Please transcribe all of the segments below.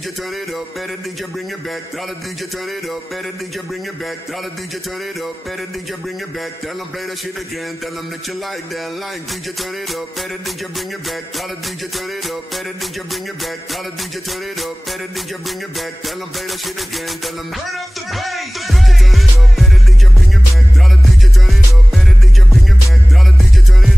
DJ turn it up, better DJ bring it back. Tell the DJ turn it up, better DJ bring it back. Tell the DJ turn it up, better DJ bring it back. Tell them play that shit again, tell them that you like that line. DJ turn it up, better DJ bring it back. Tell the DJ turn it up, better DJ bring it back. Tell the DJ turn it up, better DJ bring it back. Tell them play that shit again, tell them Turn up the bass.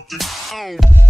Oh. oh.